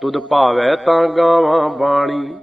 ਤੁਧ ਭਾਵੈ ਤਾਂ ਗਾਵਾਂ ਬਾਣੀ,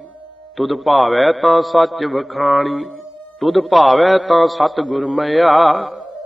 ਤੁਧ ਭਾਵੈ ਤਾਂ ਸੱਚ ਵਖਾਣੀ ਤੁਧ ਭਾਵੈ ਤਾਂ ਸਤ ਗੁਰ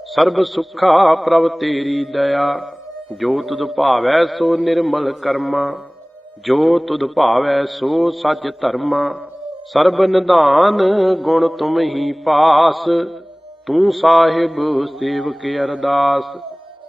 ਸਰਬ ਸੁਖਾ ਪ੍ਰਭ ਤੇਰੀ ਦਇਆ। ਜੋ ਤੁਧ ਭਾਵੈ ਸੋ ਨਿਰਮਲ ਕਰਮਾ, ਜੋ ਤੁਧ ਭਾਵੈ ਸੋ ਸੱਚ ਧਰਮਾ। ਸਰਬ ਨਿਧਾਨ ਗੁਣ ਤੁਮ ਹੀ ਪਾਸ, ਤੂੰ ਸਾਹਿਬ ਸੇਵਕ ਅਰਦਾਸ।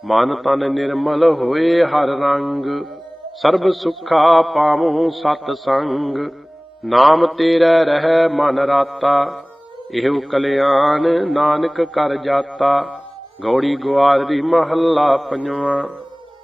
ਮਨ ਤਨ ਨਿਰਮਲ ਹੋਏ ਹਰ ਰੰਗ, ਸਰਬ ਸੁਖਾ ਪਾਵੋ ਸਤ ਸੰਗ। ਨਾਮ ਤੇਰਾ ਰਹਿ ਮਨ ਰਾਤਾ ਇਹੋ ਕਲਿਆਣ ਨਾਨਕ ਕਰ ਜਾਤਾ, ਗੌੜੀ ਗਵਾਰੀ ਮਹੱਲਾ ਪੰਜਵਾਂ।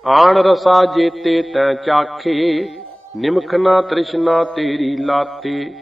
ਆਣ ਰਸਾ ਜੇਤੇ ਤੈ ਚਾਖੇ, ਨਿਮਖ ਨਾ ਤ੍ਰਿਸ਼ਨਾ ਤੇਰੀ ਲਾਤੇ।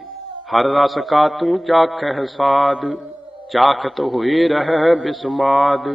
ਹਰ ਰਸ ਕਾ ਤੂੰ ਚਾਖਹਿ ਸਾਦ, ਚਾਖਤ ਹੋਏ ਰਹਿ ਬਿਸਮਾਦ।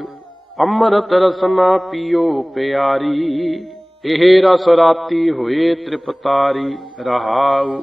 ਅੰਮ੍ਰਿਤ ਰਸਨਾ ਪੀਓ ਪਿਆਰੀ, ਇਹ ਰਸ ਰਾਤੀ ਹੋਏ ਤ੍ਰਿਪਤਾਰੀ। ਰਹਾਉ,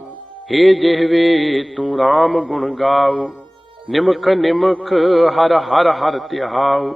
ਹੇ ਜਿਹਵੇ ਤੂੰ RAM ਗੁਣ ਗਾਓ ਨਿਮਖ ਨਿਮਖ ਹਰ ਹਰ ਹਰ ਧਿਆਉ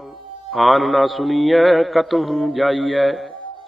ਆਨ ਨਾ ਸੁਣੀਐ ਕਤਹੂ ਜਾਈਐ।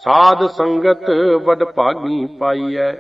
ਸਾਧ ਸੰਗਤ ਵਡ ਭਾਗੀ ਪਾਈਐ।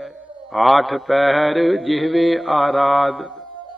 ਆਠ ਪਹਿਰ ਜਿਹਵੇ ਆਰਾਧ,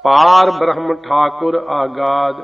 ਪਾਰ ਬ੍ਰਹਮ ਠਾਕੁਰ ਆਗਾਦ।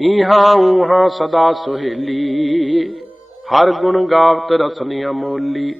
ਈਹਾਂ ਊਹਾਂ ਸਦਾ ਸੁਹੇਲੀ, ਹਰ ਗੁਣ ਗਾਵਤ ਰਸਨ ਅਮੋਲੀ।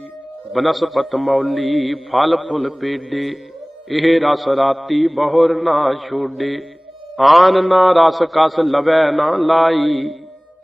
ਬਨਸਪਤ ਮੌਲੀ, ਫਲ ਫੁੱਲ ਪੇਡੇ, ਇਹ ਰਸ ਰਾਤੀ ਬਹੁਰ ਨਾ ਛੋਡੇ। ਆਨ ਨਾ ਰਸ ਕਸ ਲਵੈ ਨਾ ਲਾਈ,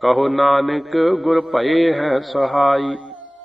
ਕਹੋ ਨਾਨਕ ਗੁਰ ਭਏ ਹੈ ਸਹਾਈ।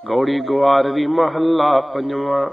ਗੌੜੀ ਗਵਾਰੀ ਮਹੱਲਾ ਪੰਜਵਾਂ,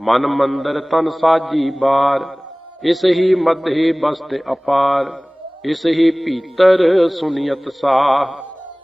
ਮਨ ਮੰਦਰ ਤਨ ਸਾਜੀ ਬਾਰ। ਇਸ ਹੀ ਮਧੇ ਬਸਤ ਅਪਾਰ, ਇਸ ਹੀ ਭੀਤਰ ਸੁਨੀਅਤ ਸਾਹ।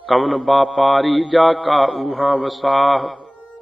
ਕਵਨ ਬਾਪਾਰੀ ਜਾ ਕਾ ਊਹਾ ਵਸਾਹ,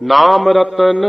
ਨਾਮ ਰਤਨ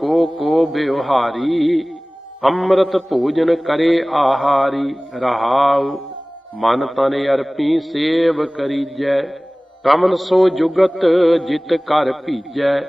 ਕੋ ਕੋ ਬਿਵਹਾਰੀ। ਅੰਮ੍ਰਿਤ ਭੋਜਨ ਕਰੇ ਆਹਾਰੀ, ਰਹਾਉ, ਮਨ ਤਨ ਅਰਪੀ, ਸੇਵ ਕਰੀਜੈ। ਕਮਨ ਸੋ ਜੁਗਤ ਜਿਤ ਕਰ ਭੀਜੈ।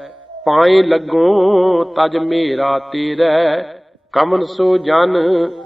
ਪਾਏ ਲੱਗੋ ਤਜ ਮੇਰਾ ਤੇਰੈ। ਕਮਨ ਸੋ ਜਨ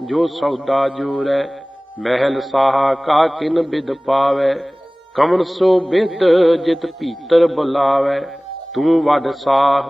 ਜੋ ਸੌਦਾ ਜੋਰੈ। ਮਹਿਲ ਸਾਹਾ ਕਾ ਕਿਨ ਬਿਦ ਪਾਵੈ। ਕਮਨ ਸੋ ਬਿਦ ਜਿਤ ਭੀਤਰ ਬੁਲਾਵੈ। ਤੂੰ ਵੱਡ ਸਾਹ,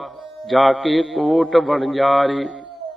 ਜਾ ਕੇ ਕੋਟ ਵਣਜਾਰੇ।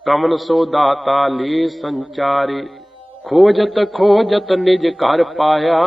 ਕਮਨ ਸੋ ਦਾਤਾ ਲੇ ਸੰਚਾਰੇ। ਖੋਜਤ ਖੋਜਤ ਨਿਜ ਘਰ ਪਾਇਆ,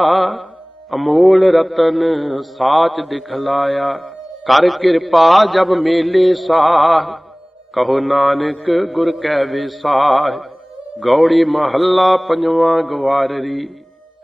ਅਮੋਲ ਰਤਨ ਸਾਚ ਦਿਖਲਾਇਆ। ਕਰ ਕਿਰਪਾ ਜਬ ਮੇਲੇ ਸਾਹ, ਕਹੋ ਨਾਨਕ ਗੁਰ ਕੈ ਵਿਸਾਹ। ਗੌੜੀ ਮਹੱਲਾ ਪੰਜਵਾਂ ਗਵਾਰਰੀ,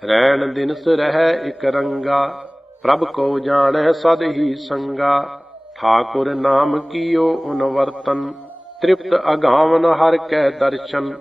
ਰੈਣ ਦਿਨਸ ਰਹਿ ਇਕ ਰੰਗਾ। ਪ੍ਰਭ ਕੋ ਜਾਣੈ ਸਦ ਹੀ ਸੰਗਾ, ਠਾਕੁਰ ਨਾਮ ਕੀਓ ਉਨਵਰਤਨ। ਤ੍ਰਿਪਤ ਅਗਾਵਨ ਹਰ ਕੈ ਦਰਸ਼ਨ।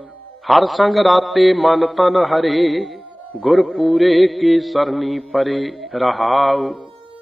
ਹਰ ਸੰਗ ਰਾਤੇ ਮਨ ਤਨ ਹਰੇ, ਗੁਰ ਪੂਰੇ ਕੀ ਸਰਨੀ ਪਰੇ ਰਹਾਉ।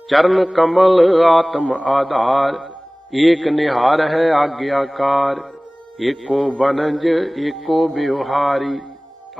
ਚਰਨ ਕਮਲ ਆਤਮ ਆਧਾਰ, ਏਕ ਨਿਹਾਰ ਹੈ ਆਗਿਆਕਾਰ। ਏਕੋ ਬਨਜ ਏਕੋ ਬਿਵਹਾਰੀ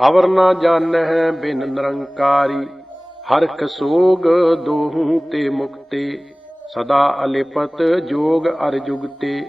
ਅਵਰ ਨਾ ਹੈ ਬਿਨ ਨਿਰੰਕਾਰੀ। ਹਰਖ ਸੋਗ ਦੋਹੂ ਤੇ ਮੁਕਤੇ, ਸਦਾ ਅਲਿਪਤ ਜੋਗ ਅਰਜੁਗਤੇ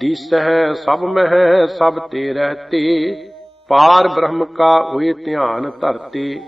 ਦਿਸਹਿ ਸਭ ਮਹਿ ਸਭ ਤੇ ਰਹਤੇ, ਪਾਰ ਬ੍ਰਹਮ ਕਾ ਹੋਏ ਧਿਆਨ ਧਰਤੇ।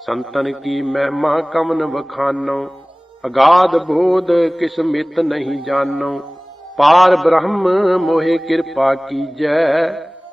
ਸੰਤਨ ਕੀ ਮਹਿਮਾ ਕਮਨ ਵਖਾਨੋ, ਅਗਾਧ ਬੋਧ ਕਿਸ ਨਹੀਂ ਜਾਣੋ ਪਾਰ ਬ੍ਰਹਮ ਮੋਹਿ ਕਿਰਪਾ ਕੀਜੈ,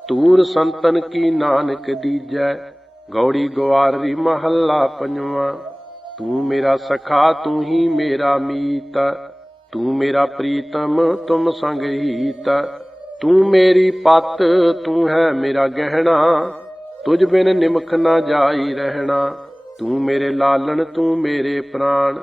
ਤੂਰ ਸੰਤਨ ਕੀ ਨਾਨਕ ਦੀਜੈ। ਗੌੜੀ ਗਵਾਰੀ ਮਹੱਲਾ ਪੰਜਵਾਂ, ਤੂੰ ਮੇਰਾ ਸਖਾ, ਤੂੰ ਹੀ ਮੇਰਾ ਮੀਤ। ਤੂੰ ਮੇਰਾ ਪ੍ਰੀਤਮ, ਤੁਮ ਸੰਗ ਹੀਤ। ਤੂੰ ਮੇਰੀ ਪਤ, ਤੂੰ ਹੈ ਮੇਰਾ ਗਹਿਣਾ। ਤੁਝ ਬਿਨ ਨਿਮਖ ਨਾ ਜਾਈ ਰਹਿਣਾ। ਤੂੰ ਮੇਰੇ ਲਾਲਣ, ਤੂੰ ਮੇਰੇ ਪ੍ਰਾਣ।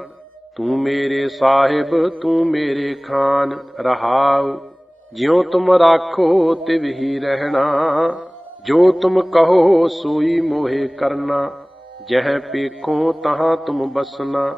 ਤੂੰ ਮੇਰੇ ਸਾਹਿਬ, ਤੂੰ ਮੇਰੇ ਖਾਨ। ਰਹਾਉ, ਜਿਉ ਤੁਮ ਰਾਖੋ, ਤਿਵ ਹੀ ਰਹਿਣਾ। ਜੋ ਤੁਮ ਕਹੋ, ਸੋਈ ਮੋਹਿ ਕਰਨਾ। ਜਹ ਪੇਖੋ ਤਹਾਂ ਤੁਮ ਬਸਨਾ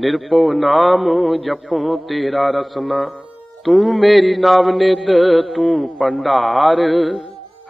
ਨਿਰਭਉ ਨਾਮ ਜਪਉ ਤੇਰਾ ਰਸਨਾ। ਤੂੰ ਮੇਰੀ ਨਾਵ ਤੂੰ ਭੰਡਾਰ।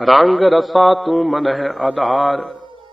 ਰੰਗ ਰਸਾ ਤੂੰ ਮਨ ਹੈ ਆਧਾਰ।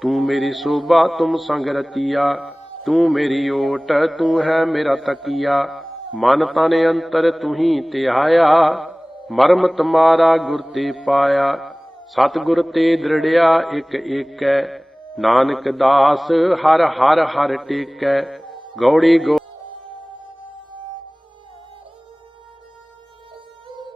ਤੂੰ ਮੇਰੀ ਸੋਭਾ, ਤੁਮ ਸੰਗ ਰਤੀਆ ਤੂੰ ਮੇਰੀ ਓਟ, ਤੂੰ ਹੈ ਮੇਰਾ ਤਕੀਆ। ਮਨ ਤਨ ਅੰਤਰ ਤੂੰ ਹੀ ਧਿਆਇਆ। ਮਰਮ ਤੁਮਾਰਾ ਗੁਰ ਤੇ ਪਾਇਆ। ਸਤਿਗੁਰ ਤੇ ਦ੍ਰਿੜਿਆ ਇਕ ਏਕੈ। ਨਾਨਕ ਦਾਸ ਹਰ ਹਰ ਹਰ ਟੇਕੈ। ਗੌੜੀ ਗੋ